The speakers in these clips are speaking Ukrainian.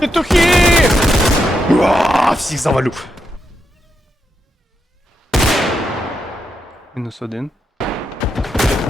Петухи! Уа, всіх завалю. Мінус один.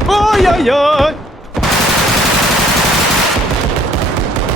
Ай-яй-яй!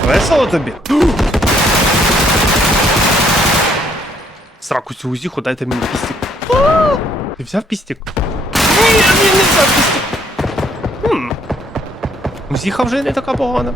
Весело тобі? Сраку цю узіху, дайте мені пістік. А! Ти взяв пістік? Ні, ні, не взяв пістік. Хм. Узіха вже не така погана.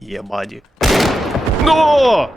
Єбаді. Но!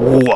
О!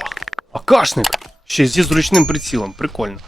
Акашник! Ще зі зручним прицілом, прикольно.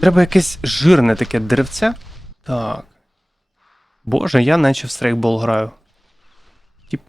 Треба якесь жирне таке деревце. Так. Боже, я наче в страйкбол граю. Тип.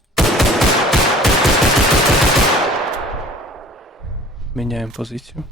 Міняємо позицію.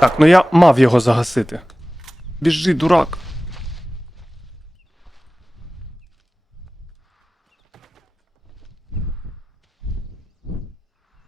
Так, ну я мав його загасити. Біжи, дурак.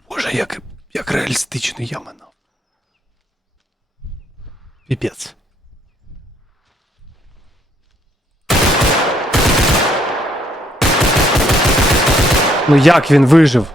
Боже, як, як реалістично я минав. Піпець. Ну як він вижив?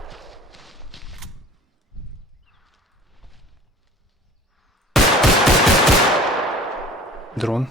Дрон.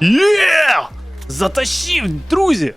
Є! Затащив, друзі!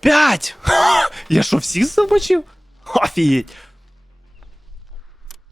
П'ять! Я що, всіх замочив? Офігеть!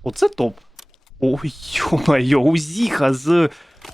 Оце топ. Ой, йо-моє, узіха з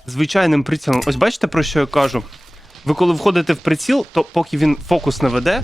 звичайним прицілом. Ось бачите, про що я кажу? Ви коли входите в приціл, то поки він фокус не веде,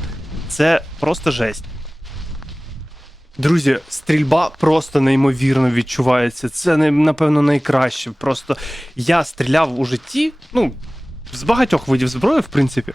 це просто жесть. Друзі, стрільба просто неймовірно відчувається. Це напевно найкраще. Просто я стріляв у житті, ну, з багатьох видів зброї, в принципі.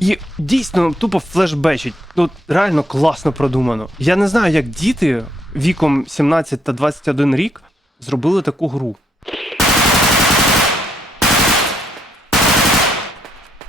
І дійсно тупо флешбечить. Ну, реально класно продумано. Я не знаю, як діти віком 17 та 21 рік зробили таку гру.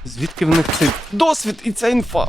Звідки в них цей досвід і ця інфа?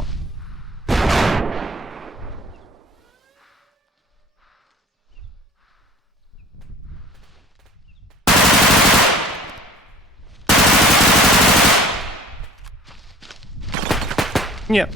Ні.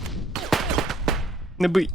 Не бий.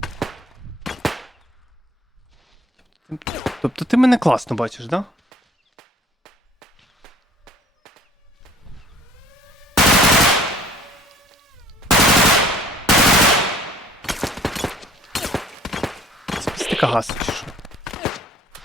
Тобто ти мене класно бачиш, да?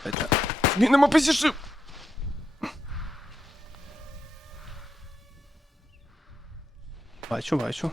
Дайте. Ні, нема писіши! Бачу, бачу.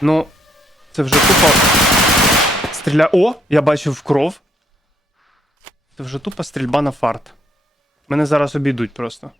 Ну, це вже тупо. Стріля. О! Я бачив кров. Це вже тупо стрільба на фарт. Мене зараз обійдуть просто.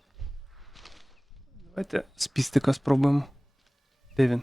Давайте з пістика спробуємо. Де він?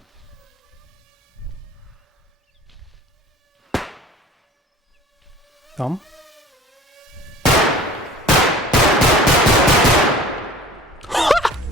Там.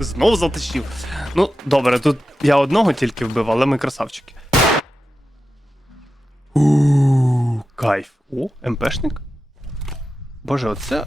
Знов затащив. Ну, добре, тут я одного тільки вбив, але ми красавчики. Кайф. О, МПшник? Боже, оце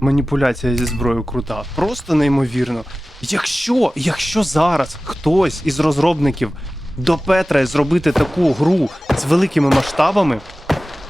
маніпуляція зі зброєю крута. Просто неймовірно. Якщо, якщо зараз хтось із розробників до Петра зробити таку гру з великими масштабами,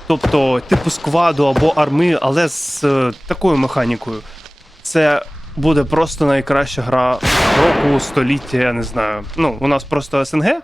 тобто типу скваду або арми, але з е, такою механікою, це буде просто найкраща гра року, століття, я не знаю. Ну, у нас просто СНГ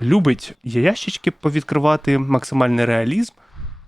любить ящички повідкривати, максимальний реалізм.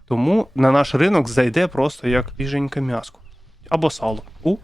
Тому на наш ринок зайде просто як свіженьке м'яско. Або сало. У.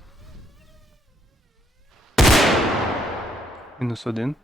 Мінус один.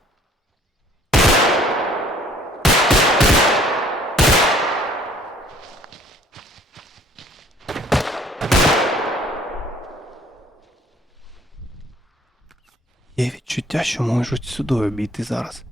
Є відчуття, що можуть сюди обійти зараз.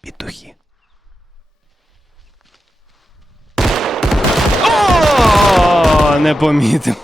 Петухи. О, не помітив.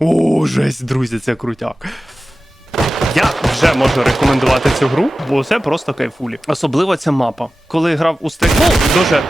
О, жесть, друзі, це крутяк. Я вже можу рекомендувати цю гру, бо це просто кайфулі. Особливо ця мапа. Коли грав у стрейкбол, дуже.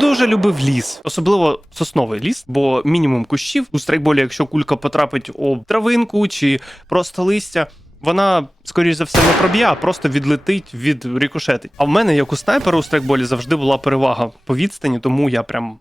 Дуже любив ліс, особливо сосновий ліс, бо мінімум кущів у страйкболі, якщо кулька потрапить об травинку чи просто листя, вона, скоріш за все, не проб'є, а просто відлетить від рікошетить. А в мене, як у снайпера у страйкболі, завжди була перевага по відстані, тому я прям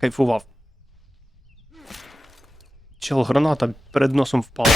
кайфував. Чел, граната перед носом впала.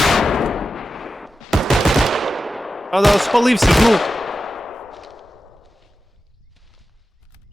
Правда, спалився, ну.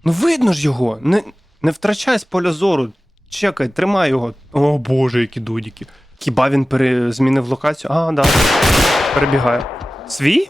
Ну видно ж його. Не, не втрачай з поля зору. Чекай, тримай його. О боже, які дудіки. Хіба він пере... змінив локацію? А, да. Перебігає. Свій?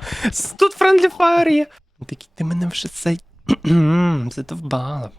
Тут френдлі фаєр є. Такий, ти мене вже цей. Задовбала.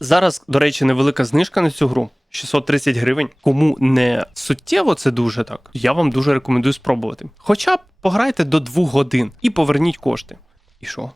Зараз, до речі, невелика знижка на цю гру. 630 гривень. Кому не суттєво це дуже так, я вам дуже рекомендую спробувати. Хоча б пограйте до 2 годин і поверніть кошти. І що?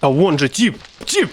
Та вон же тіп! Тіп!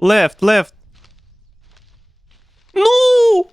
Лефт, лефт. Ну!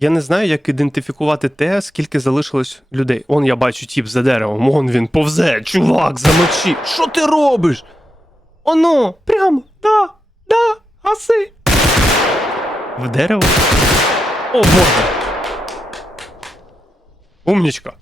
Я не знаю, як ідентифікувати те, скільки залишилось людей. Он я бачу тіп за деревом, он він повзе, чувак, замочи. Що ти робиш? Оно, прямо, да, да, гаси. В дерево? О, боже. Умнічка.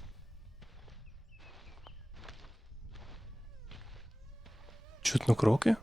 Чутно кроки?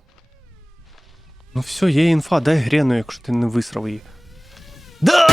Ну все, є інфа, дай грену, якщо ти не висрав її. Да!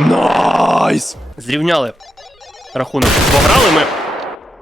Найс! Зрівняли. Рахунок. Пограли ми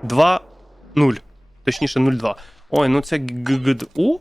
2-0. Точніше 0-2. Ой, ну це ГГДУ.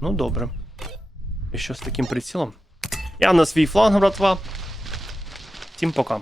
Ну добре. І що з таким прицілом? Я на свій фланг, братва. Всім пока.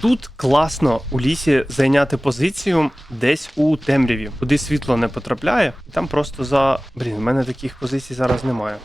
Тут класно у лісі зайняти позицію десь у темряві, куди світло не потрапляє. І там просто за. Блін, в мене таких позицій зараз немає.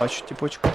Бачу, тіпочку.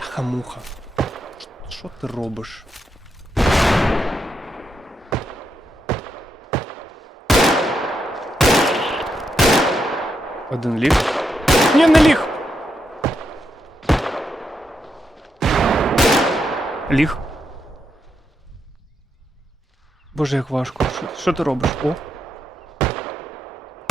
Хамуха. Що ти робиш? Один ліг. Ні, не ліг. Ліг. Боже, як важко. Що, що ти робиш? О.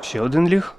Ще один ліг.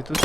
І тут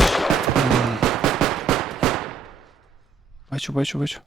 Бачу, бачу, бачу.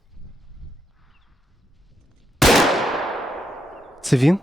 Це він?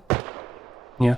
Ні.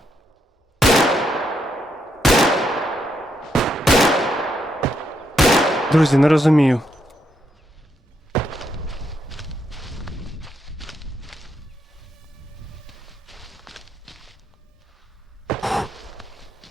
Друзі, не розумію.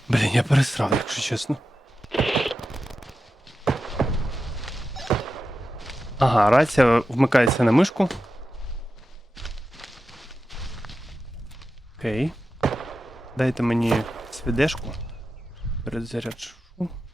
Блін, я пересрав, якщо чесно. Ага, рація вмикається на мишку. Окей. Дайте мені свідешку. Перезаряджу.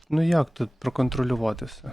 Ну як тут проконтролювати все?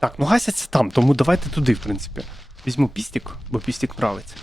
Так, ну гасяться там, тому давайте туди, в принципі. Візьму пістік, бо пістік нравиться.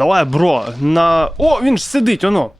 Давай, бро, на. О, він ж сидить, оно.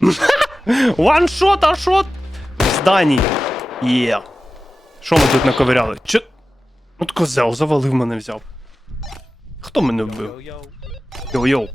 Ваншот, ашот! В зданні. Є. Що ми тут наковиряли? Чи. От козел завалив мене взяв. Хто мене вбив? Йоу-йоу.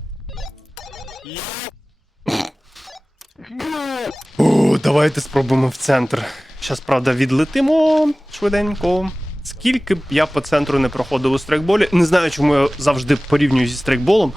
О, давайте спробуємо в центр. Зараз, правда, відлетимо швиденько. Скільки б я по центру не проходив у страйкболі, не знаю, чому я завжди порівнюю зі страйкболом.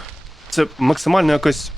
Це максимально якось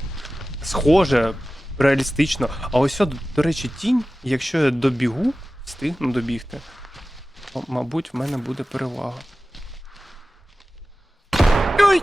схоже, реалістично. А ось, от, до речі, тінь, якщо я добігу, встигну добігти, то, мабуть, в мене буде перевага. Ой!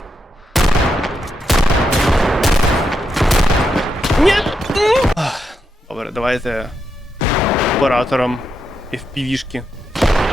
Ні! Добре, давайте оператором FPV-шки.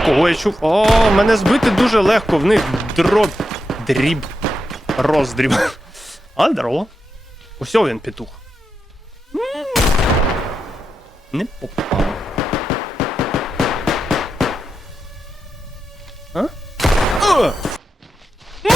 Кого я чув? О, мене збити дуже легко, в них дроб. Дріб. роздріб. А, здорово. Усьо він петух. Не попав. А? А! Ні.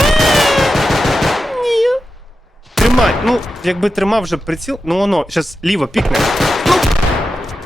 Тримай. Ну, якби тримав вже приціл, ну воно, зараз ліво пікне. Ну.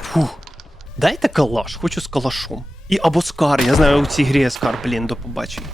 Фух. Дайте калаш, хочу з калашом. І або скар. Я знаю, у цій грі є скар, блін, до побачення.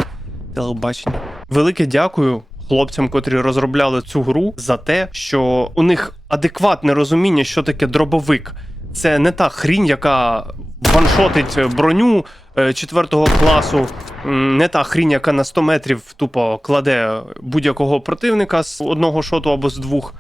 Телебачення. Велике дякую хлопцям, котрі розробляли цю гру, за те, що у них адекватне розуміння, що таке дробовик. Це не та хрінь, яка ваншотить броню е, четвертого класу, не та хрінь, яка на 100 метрів тупо кладе будь-якого противника з одного шоту або з двох.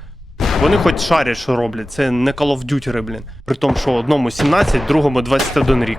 Вони хоч шарять, що роблять. Це не Call of Duty, блін. При тому, що одному 17, другому 21 рік.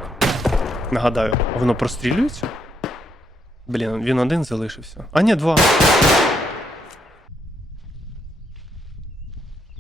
Нагадаю, воно прострілюється? Блін, він один залишився. А ні, два.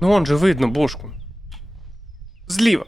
Ну он же видно бошку. Зліва.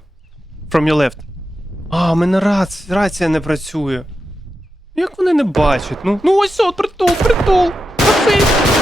From your left. А, у мене рац... рація не працює. Як вони не бачать? Ну, ну ось о, притул, притул. Оцей,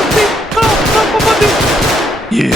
оцей, а, а, попади. Є.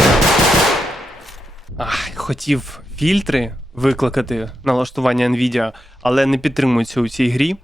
Ах, хотів фільтри викликати налаштування Nvidia, але не підтримуються у цій грі.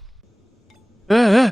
Е, е!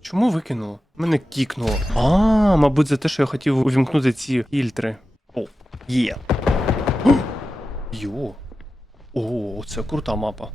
Чому викинуло? Мене кікнуло. А, мабуть, за те, що я хотів увімкнути ці фільтри. О, є. Йо. О, це крута мапа.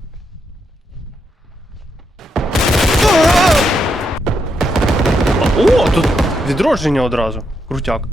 О, тут відродження одразу. Крутяк.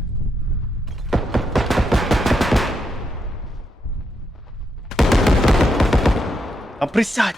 А присядь!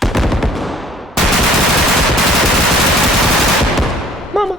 Мама!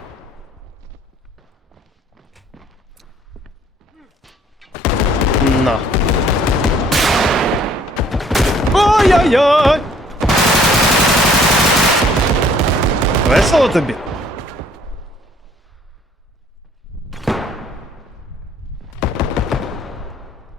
На. Ай-яй-яй! Весело тобі?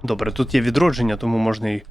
Добре, тут є відродження, тому можна і.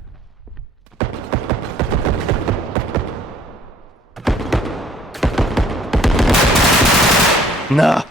На!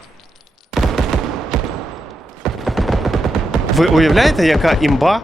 Ви уявляєте, яка імба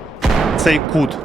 цей кут?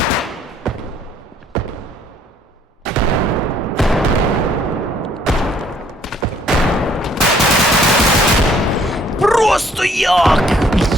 Просто як?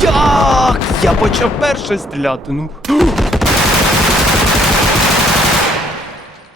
Як? Я почав перше стріляти, ну.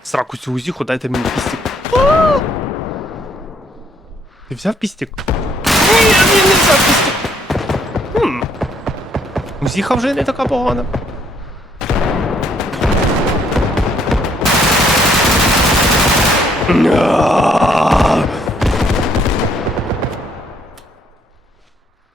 Сраку цю узіху, дайте мені пістік. Ти взяв пістік? Хм. Узіха вже не така погана.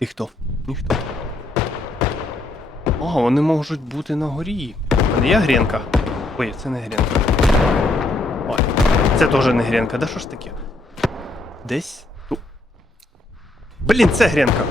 Ти хто? Ніхто. О, вони можуть бути на горі. Не я гренка. Ой, це не гренка. Ой, це теж не гренка. Да що ж таке? Десь. Блін, це гренка.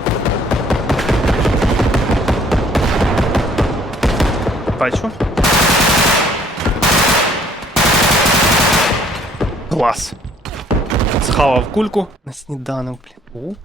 Бачу. Клас. Схавав кульку на сніданок, блін.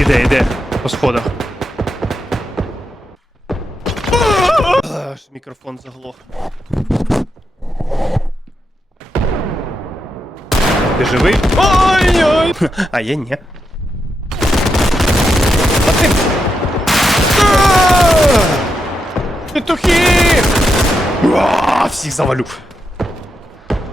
Іде, іде, по сходах. Аж мікрофон заглох. Ти живий? Ой-ой! А я ні. Петухи! Всіх завалю.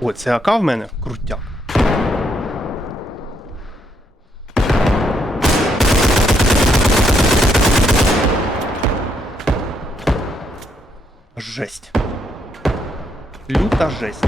О, це АК в мене? Крутяк. Жесть. Люта жесть.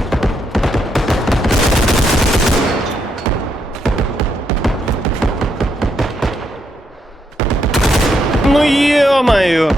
Ну ё-моё!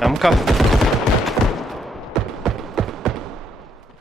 Ямка.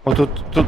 О, тут, тут...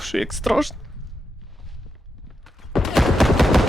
Що як страшно.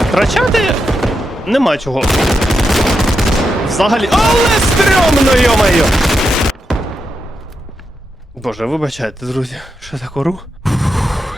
Втрачати нема чого. взагалі. Але стрьомно, йо-моє! Боже, вибачайте, друзі, що так ору?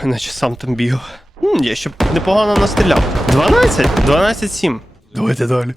Наче сам там бігав. М, Я ще непогано настріляв. 12? 12-7. Давайте далі.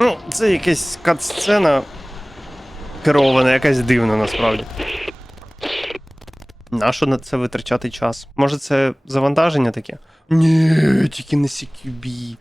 Ну, це якась кат-сцена керована, якась дивна насправді. Нащо на це витрачати час? Може це завантаження таке? Ні, тільки не CQB.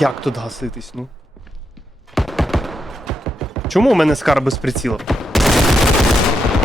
Як тут гаситись, ну? Чому у мене скар без?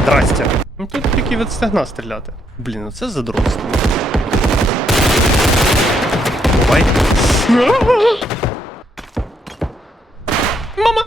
Здрастя. Ну тут тільки від стегна стріляти. Блін, ну це задротство. Бувай. Мама!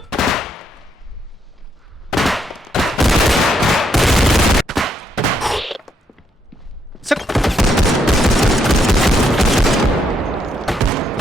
Це...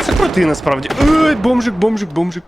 Це крутий насправді. Ой, бомжик, бомжик, бомжик.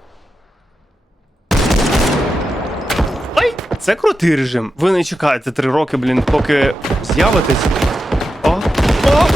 Це крутий режим. Ви не чекаєте три роки, блін, поки з'явитесь. О! О!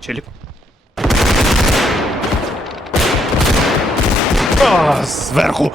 Челік. О, зверху.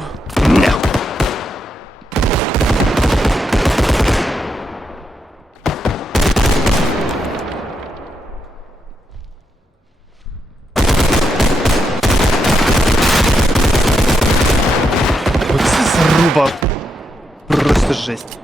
жесть.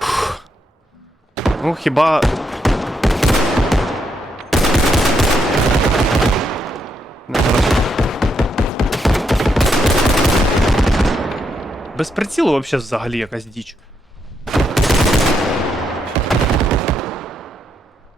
Фух. Ну, хіба. Не хорошо. Без прицілу вообще взагалі якась діч.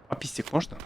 А пістік можна?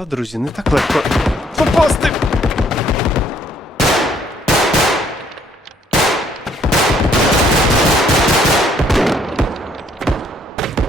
Та, друзі, не так легко попасти.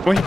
Ой.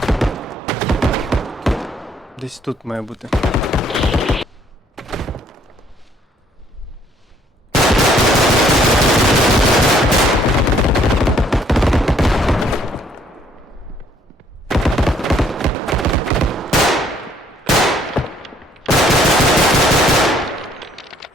Десь тут має бути.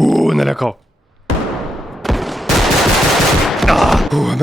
У, налякав. А, у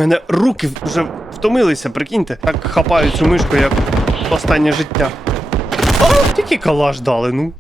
мене вже втомилися, прикиньте. Так хапаю цю мишку, як останнє життя. О, тільки калаш дали, ну.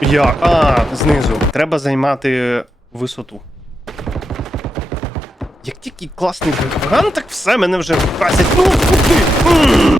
Як? А, знизу. Треба займати висоту. Тільки класний ган, так все мене вже вкасять. Ну, куди?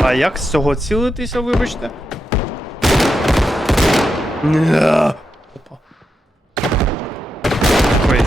А як з цього цілитися, вибачте? Опа. Ой.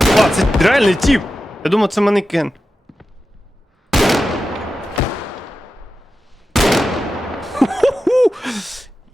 А, це реальний тіп. Я думав, це манекен.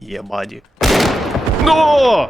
Єбаді. Но!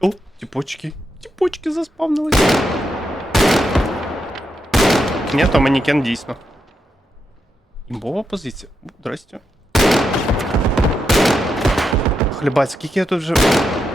О, тіпочки. Тіпочки заспавнились. Ні, то манекен дійсно. Імбова позиція. Здрасте. Хлібать, скільки я тут вже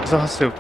загасив.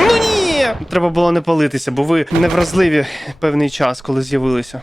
Ну ні! Треба було не палитися, бо ви невразливі певний час, коли з'явилися.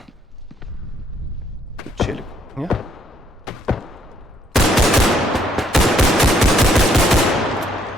Тут челік, ні?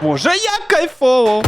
Боже, як кайфово!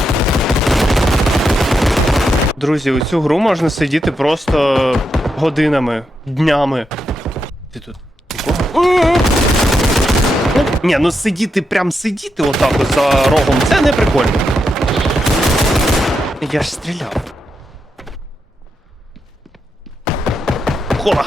Друзі, у цю гру можна сидіти просто годинами, днями. Ти тут нікого? Ні, ну сидіти, прям сидіти отак от за рогом, це не прикольно. Я ж стріляв. Хоба!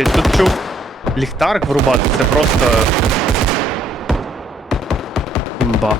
Ти тут чув? ліхтарик врубати, це просто. Імба.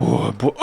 О, бо.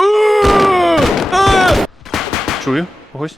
Чую когось.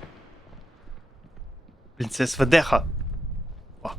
Блін, це СВДха. О.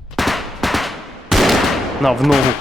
На, в ногу.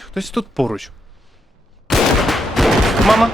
Хтось тут поруч. Мама.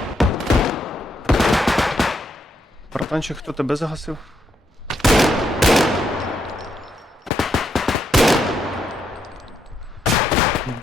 Братанчик, хто тебе загасив?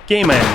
Геймен.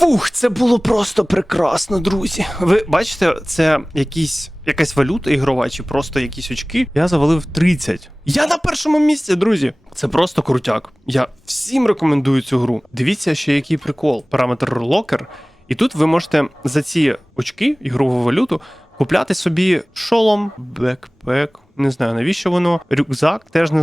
Фух, це було просто прекрасно, друзі. Ви бачите, це якісь, якась валюта ігрова, чи просто якісь очки. Я завалив 30. Я на першому місці, друзі. Це просто крутяк. Я всім рекомендую цю гру. Дивіться, ще який прикол. Параметр локер. І тут ви можете за ці очки, ігрову валюту, купляти собі шолом, бекпек. Не знаю навіщо воно. Рюкзак теж не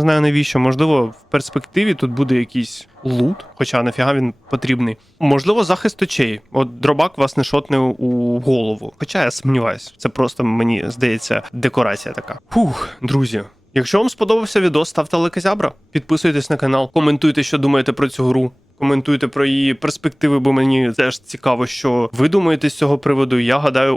знаю навіщо. Можливо, в перспективі тут буде якийсь лут, хоча нафіга він потрібний. Можливо, захист очей. От дробак вас не шотне у голову. Хоча я сумніваюсь, це просто мені здається декорація така. Фух, друзі. Якщо вам сподобався відос, ставте лайкозябра, підписуйтесь на канал, коментуйте, що думаєте про цю гру. Коментуйте про її перспективи, бо мені теж цікаво, що ви думаєте з цього приводу. Я гадаю,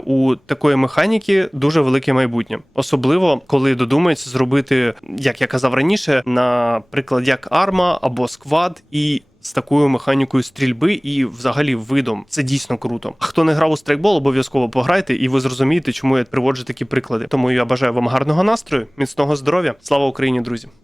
у такої механіки дуже велике майбутнє, особливо коли додумається зробити, як я казав раніше, наприклад, як арма або сквад і. З такою механікою стрільби і взагалі видом це дійсно круто. Хто не грав у страйкбол, обов'язково пограйте, і ви зрозумієте, чому я приводжу такі приклади. Тому я бажаю вам гарного настрою, міцного здоров'я. Слава Україні, друзі!